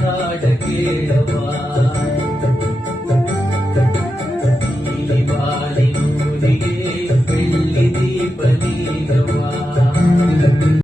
ಕಾಲಿ